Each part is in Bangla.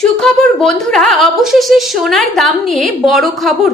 সুখবর, বন্ধুরা, অবশেষে সোনার দাম নিয়ে বড় খবর।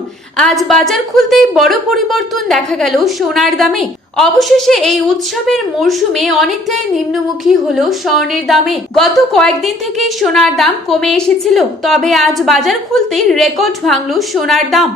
আজ বাজার খুলতেই বড় পরিবর্তন দেখা গেল সোনার দামে। অবশেষে এই উৎসবের মরশুমে অনেকটাই নিম্নমুখী হলো স্বর্ণের দামে। গত কয়েকদিন থেকেই সোনার দাম কমে এসেছিল, তবে আজ বাজার খুলতে রেকর্ড ভাঙল সোনার দাম।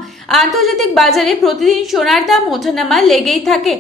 আন্তর্জাতিক বাজারে প্রতিদিন সোনার দাম ওঠানামা লেগেই থাকে।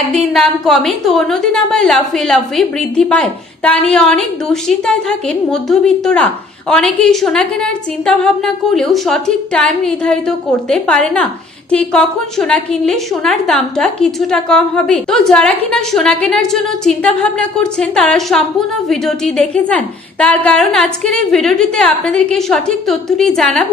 একদিন দাম কমে তো অন্যদিন আবার লাফিয়ে লাফিয়ে বৃদ্ধি পায়। তা নিয়ে অনেক দুশ্চিন্তায় থাকেন মধ্যবিত্তরা। অনেকেই সোনা কেনার চিন্তা ভাবনা করলেও সঠিক টাইম নির্ধারিত করতে পারে না। ঠিক কখন সোনা কিনলে সোনার দামটা কিছুটা কম হবে? তো যারা কিনা সোনা কেনার জন্য চিন্তা ভাবনা করছেন, তারা সম্পূর্ণ ভিডিওটি দেখে যান। তার কারণ আজকের এই ভিডিওটিতে আপনাদেরকে সঠিক তথ্যটি জানাব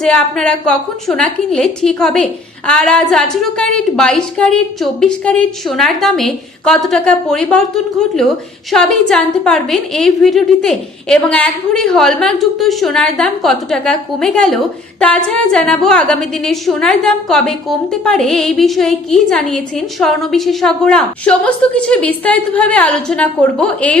যে আপনারা কখন সোনা কিনলে ঠিক হবে। আর আজ আঠেরো ক্যারেট, বাইশ ক্যারেট, চব্বিশ ক্যারেট সোনার দামে কত টাকা পরিবর্তন ঘটলো সবই জানতে পারবেন এই ভিডিওটিতে। এবং এক ভরি হলমার্কযুক্ত সোনার দাম কত টাকা কমে গেল তাছাড়া জানাব আগামী দিনে সোনার দাম কবে কমতে পারে এই বিষয়ে কি জানিয়েছেন স্বর্ণ বিশেষজ্ঞরা। সমস্ত কিছু বিস্তারিতভাবে আলোচনা করব এই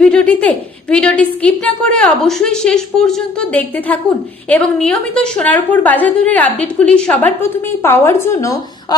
ভিডিওটিতে। ভিডিওটি স্কিপ না করে অবশ্যই শেষ পর্যন্ত দেখতে থাকুন। এবং নিয়মিত সোনার উপর বাজার দরের আপডেটগুলি সবার প্রথমেই পাওয়ার জন্য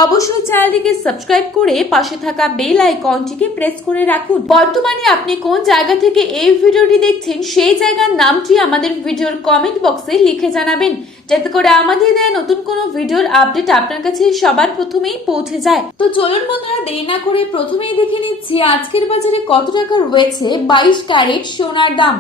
অবশ্যই চ্যানেলটিকে সাবস্ক্রাইব করে পাশে থাকা বেল আইকনটিকে প্রেস করে রাখুন। বর্তমানে আপনি কোন জায়গা থেকে এই ভিডিওটি দেখছেন, সেই জায়গার নামটি আমাদের ভিডিওর কমেন্ট বক্সে লিখে জানাবেন। যাতে করে আমাদের দেয়া নতুন কোনো ভিডিওর আপডেট আপনার কাছে সবার প্রথমেই পৌঁছে যায়। তো চলুন বন্ধুরা, দেরি না করে প্রথমেই দেখে নিচ্ছি আজকের বাজারে কত টাকা রয়েছে বাইশ ক্যারেট সোনার দাম।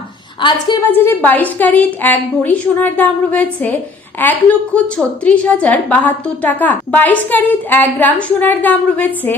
আজকের বাজারে বাইশ ক্যারেট এক ভরি সোনার দাম রয়েছে এক লক্ষ ছত্রিশ হাজার বাহাত্তর টাকা। বাইশ ক্যারেট এক গ্রাম সোনার দাম রয়েছে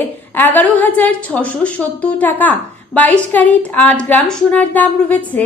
এগারো হাজার ছশো সত্তর টাকা। বাইশ ক্যারেট আট গ্রাম সোনার দাম রয়েছে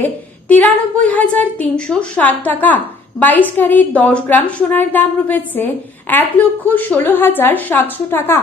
তিরানব্বই হাজার তিনশো ষাট টাকা। বাইশ ক্যারেট দশ গ্রাম সোনার দাম রয়েছে এক লক্ষ ষোলো হাজার সাতশো টাকা।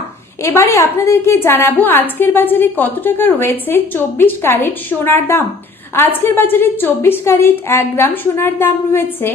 এবারে আপনাদেরকে জানাব আজকের বাজারে কত টাকা রয়েছে চব্বিশ ক্যারেট সোনার দাম। আজকের বাজারে চব্বিশ ক্যারেট এক গ্রাম সোনার দাম রয়েছে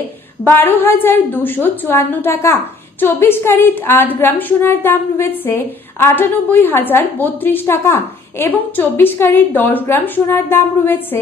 বারো হাজার দুশো চুয়ান্ন টাকা। চব্বিশ ক্যারেট আট গ্রাম সোনার দাম রয়েছে আটানব্বই হাজার বত্রিশ টাকা এবং চব্বিশ ক্যারেট দশ গ্রাম সোনার দাম রয়েছে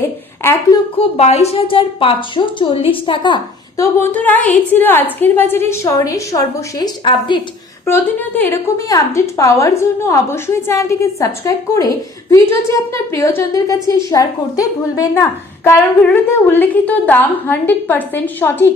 এক লক্ষ বাইশ হাজার পাঁচশো চল্লিশ টাকা। তো বন্ধুরা, এই ছিল আজকের বাজারে স্বর্ণের সর্বশেষ আপডেট। প্রতিনিয়ত এরকমই আপডেট পাওয়ার জন্য অবশ্যই চ্যানেলটিকে সাবস্ক্রাইব করে ভিডিওটি আপনার প্রিয়জনদের কাছে শেয়ার করতে ভুলবেন না। কারণ ভিডিওতে উল্লেখিত দাম হান্ড্রেড পার্সেন্ট সঠিক।